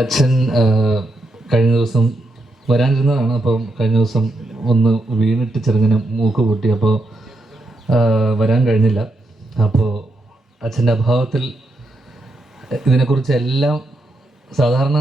അച്ഛൻ കഴിഞ്ഞ ദിവസം വരാനിരുന്നതാണ്. അപ്പം കഴിഞ്ഞ ദിവസം ഒന്ന് വീണിട്ട് ചെറുങ്ങനെ മൂക്ക് പൊട്ടി. അപ്പോൾ വരാൻ കഴിഞ്ഞില്ല. അപ്പോൾ അച്ഛന്റെ അഭാവത്തിൽ ഇതിനെക്കുറിച്ച് എല്ലാം സാധാരണ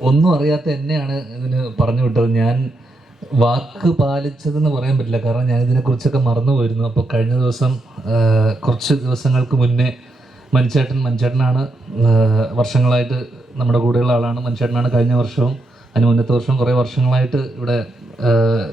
ഒന്നും അറിയാത്ത എന്നെയാണ് ഇതിന് പറഞ്ഞു വിട്ടത്. ഞാൻ വാക്ക് പാലിച്ചതെന്ന് പറയാൻ പറ്റില്ല. കാരണം ഞാൻ ഇതിനെക്കുറിച്ചൊക്കെ മറന്നു പോയിരുന്നു അപ്പോൾ കഴിഞ്ഞ ദിവസം കുറച്ച് ദിവസങ്ങൾക്ക് മുന്നേ മഞ്ചേട്ടൻ മഞ്ചേട്ടനാണ് വർഷങ്ങളായിട്ട് നമ്മുടെ കൂടെയുള്ള ആളാണ്. മഞ്ചേട്ടനാണ് കഴിഞ്ഞ വർഷവും അതിന് മുന്നത്തെ വർഷവും കുറേ വർഷങ്ങളായിട്ട് ഇവിടെ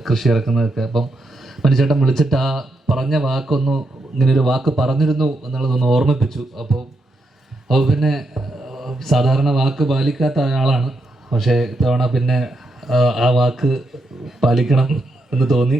കൃഷി ഇറക്കുന്നതൊക്കെ. അപ്പം മനുചേട്ടൻ വിളിച്ചിട്ട് ആ പറഞ്ഞ വാക്കൊന്ന് ഇങ്ങനെ ഒരു വാക്ക് പറഞ്ഞിരുന്നു എന്നുള്ളതൊന്ന് ഓർമ്മിപ്പിച്ചു. അപ്പോൾ അപ്പോൾ പിന്നെ സാധാരണ വാക്ക് പാലിക്കാത്ത ആളാണ്. പക്ഷേ ഇത്തവണ പിന്നെ ആ വാക്ക് പാലിക്കണം എന്ന് തോന്നി.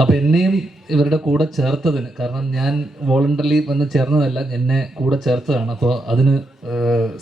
അപ്പോൾ എന്നെയും ഇവരുടെ കൂടെ ചേർത്തതിന് കാരണം ഞാൻ വോളണ്ടറിലി വന്ന് ചേർന്നതല്ല എന്നെ കൂടെ ചേർത്തതാണ്. അപ്പോൾ അതിന്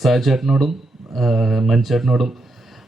സായു ചേട്ടനോടും മഞ്ചേട്ടനോടും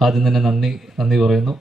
ആദ്യം തന്നെ നന്ദി നന്ദി പറയുന്നു.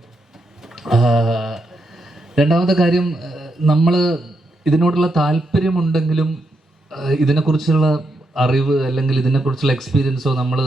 രണ്ടാമത്തെ കാര്യം നമ്മൾ ഇതിനോടുള്ള താല്പര്യമുണ്ടെങ്കിലും ഇതിനെക്കുറിച്ചുള്ള അറിവ് അല്ലെങ്കിൽ ഇതിനെക്കുറിച്ചുള്ള എക്സ്പീരിയൻസോ നമ്മൾ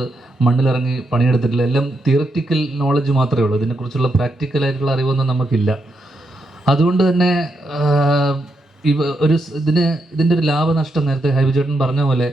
മണ്ണിലിറങ്ങി പണിയെടുത്തിട്ടില്ല. എല്ലാം തിയററ്റിക്കൽ നോളജ് മാത്രമേ ഉള്ളൂ. ഇതിനെക്കുറിച്ചുള്ള പ്രാക്ടിക്കലായിട്ടുള്ള അറിവൊന്നും നമുക്കില്ല. അതുകൊണ്ട് തന്നെ ഇവ ഒരു ഇതിന് ഇതിന്റെ ഒരു ലാഭനഷ്ടം നേരത്തെ ഹൈബിചേട്ടൻ പറഞ്ഞ പോലെ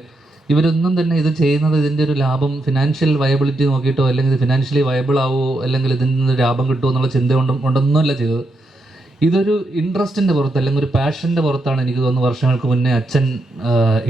ഇവരൊന്നും തന്നെ ഇത് ചെയ്യുന്നത് ഇതിന്റെ ഒരു ലാഭം ഫിനാൻഷ്യൽ വയബിലിറ്റി നോക്കിയിട്ടോ അല്ലെങ്കിൽ ഇത് ഫിനാൻഷ്യലി വയബിൾ ആവുമോ അല്ലെങ്കിൽ ഇതിൽ നിന്ന് ലാഭം കിട്ടുമോ എന്നുള്ള ചിന്ത കൊണ്ടും കൊണ്ടൊന്നുമല്ല ചെയ്തത്. ഇതൊരു ഇൻട്രസ്റ്റിന്റെ പുറത്ത് അല്ലെങ്കിൽ ഒരു പാഷന്റെ പുറത്താണ് എനിക്ക് തോന്നുന്നു വർഷങ്ങൾക്ക് മുന്നേ അച്ഛൻ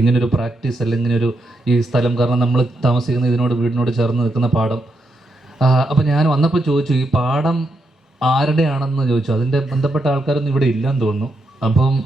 ഇങ്ങനൊരു പ്രാക്ടീസ് അല്ലെങ്കിൽ ഇങ്ങനൊരു ഈ സ്ഥലം കാരണം നമ്മൾ താമസിക്കുന്ന ഇതിനോട് വീടിനോട് ചേർന്ന് നിൽക്കുന്ന പാടം. അപ്പം ഞാൻ വന്നപ്പോൾ ചോദിച്ചു ഈ പാടം ആരുടെയാണെന്ന് ചോദിച്ചു. അതിന്റെ ബന്ധപ്പെട്ട ആൾക്കാരൊന്നും ഇവിടെ ഇല്ലെന്ന് തോന്നുന്നു. അപ്പം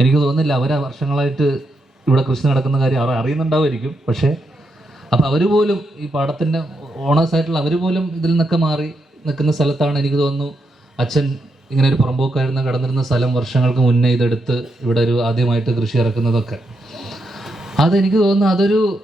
എനിക്ക് തോന്നുന്നില്ല അവർ വർഷങ്ങളായിട്ട് ഇവിടെ കൃഷി നടക്കുന്ന കാര്യം അവർ അറിയുന്നുണ്ടാവുമായിരിക്കും. പക്ഷേ അപ്പം അവർ പോലും ഈ പാടത്തിന്റെ ഓണേഴ്സായിട്ടുള്ള അവർ പോലും ഇതിൽ നിന്നൊക്കെ മാറി നിൽക്കുന്ന സ്ഥലത്താണ് എനിക്ക് തോന്നുന്നു അച്ഛൻ ഇങ്ങനെ ഒരു പുറമ്പോക്കായിരുന്ന കടന്നിരുന്ന സ്ഥലം വർഷങ്ങൾക്ക് മുന്നേ ഇതെടുത്ത് ഇവിടെ ഒരു ആദ്യമായിട്ട് കൃഷി ഇറക്കുന്നതൊക്കെ. അതെനിക്ക് തോന്നുന്നു അതൊരു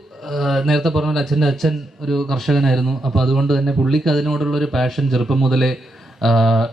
നേരത്തെ പറഞ്ഞ അച്ഛന്റെ അച്ഛൻ ഒരു കർഷകനായിരുന്നു. അപ്പോൾ അതുകൊണ്ട് തന്നെ പുള്ളിക്ക് അതിനോടുള്ള ഒരു പാഷൻ ചെറുപ്പം മുതലേ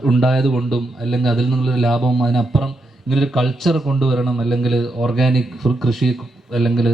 ഉണ്ടായതുകൊണ്ടും അല്ലെങ്കിൽ അതിൽ നിന്നുള്ള ലാഭം അതിനപ്പുറം ഇങ്ങനൊരു കൾച്ചർ കൊണ്ടുവരണം അല്ലെങ്കിൽ ഓർഗാനിക് കൃഷി അല്ലെങ്കിൽ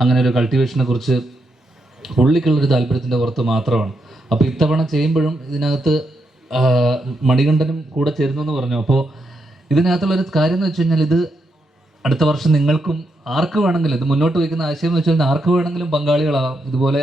അങ്ങനെ ഒരു കൾട്ടിവേഷനെ കുറിച്ച് പുള്ളിക്കുള്ളൊരു താല്പര്യത്തിന്റെ പുറത്ത് മാത്രമാണ്. അപ്പോൾ ഇത്തവണ ചെയ്യുമ്പോഴും ഇതിനകത്ത് മണികണ്ഠനും കൂടെ ചേരുന്നു എന്ന് പറഞ്ഞു. അപ്പോൾ ഇതിനകത്തുള്ളൊരു കാര്യം എന്ന് വെച്ച് കഴിഞ്ഞാൽ ഇത് അടുത്ത വർഷം നിങ്ങൾക്കും ആർക്ക് വേണമെങ്കിലും ഇത് മുന്നോട്ട് വയ്ക്കുന്ന ആശയം എന്ന് വെച്ചാൽ ആർക്ക് വേണമെങ്കിലും പങ്കാളികളാകാം ഇതുപോലെ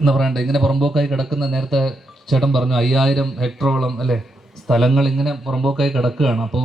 എന്താ പറയണ്ടേ ഇങ്ങനെ പുറമ്പോക്കായി കിടക്കുന്ന നേരത്തെ ചേട്ടൻ പറഞ്ഞു അയ്യായിരം ഹെക്ടറോളം അല്ലേ സ്ഥലങ്ങൾ ഇങ്ങനെ പുറമ്പോക്കായി കിടക്കുകയാണ്. അപ്പോൾ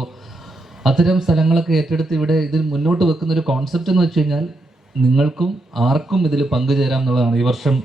അത്തരം സ്ഥലങ്ങളൊക്കെ ഏറ്റെടുത്ത് ഇവിടെ ഇതിൽ മുന്നോട്ട് വെക്കുന്ന ഒരു കോൺസെപ്റ്റ് എന്ന് വെച്ച് കഴിഞ്ഞാൽ നിങ്ങൾക്കും ആർക്കും ഇതിൽ പങ്കുചേരാം എന്നുള്ളതാണ്. ഈ വർഷം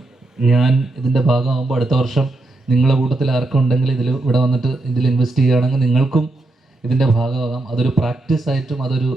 ഞാൻ ഇതിന്റെ ഭാഗമാകുമ്പോൾ അടുത്ത വർഷം നിങ്ങളുടെ കൂട്ടത്തിൽ ആർക്കും ഉണ്ടെങ്കിൽ ഇതിൽ ഇവിടെ വന്നിട്ട് ഇതിൽ ഇൻവെസ്റ്റ് ചെയ്യുകയാണെങ്കിൽ നിങ്ങൾക്കും ഇതിന്റെ ഭാഗമാകാം. അതൊരു പ്രാക്ടീസ് ആയിട്ടും അതൊരു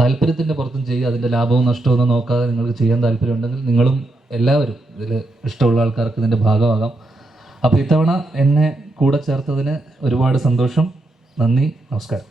താല്പര്യത്തിന്റെ പുറത്തും ചെയ്യുക. അതിന്റെ ലാഭവും നഷ്ടവും ഒന്നും നോക്കാതെ നിങ്ങൾക്ക് ചെയ്യാൻ താല്പര്യം ഉണ്ടെങ്കിൽ നിങ്ങളും എല്ലാവരും ഇതിൽ ഇഷ്ടമുള്ള ആൾക്കാർക്ക് ഇതിന്റെ ഭാഗമാകാം. അപ്പോൾ ഇത്തവണ എന്നെ കൂടെ ചേർത്തതിന് ഒരുപാട് സന്തോഷം. നന്ദി നമസ്കാരം.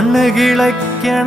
മണ്ണ് കിളയ്ക്കണതാവേശമാ.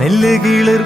നെല്ല് കിളിർക്കണതാഘോഷമാ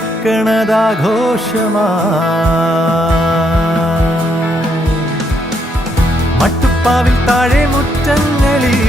മട്ടുപ്പാവിൽ താഴെ മുറ്റങ്ങളിൽ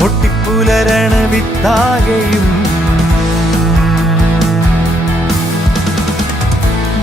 പൊട്ടിപ്പുലരണ വിത്താകയും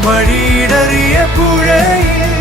വഴിയിടറിയ പുഴയിൽ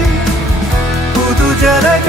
പുതുജലഗണമുണർന്നു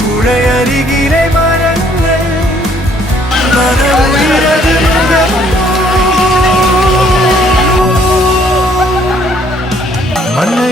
പുഴയരികിലെ മരങ്ങൾ. മണ്ണ്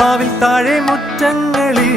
മട്ടുപ്പാവിൽ താഴെ മുറ്റങ്ങളിൽ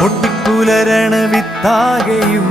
പൊട്ടിപ്പുലരണ നെറ്റിത്താകെയും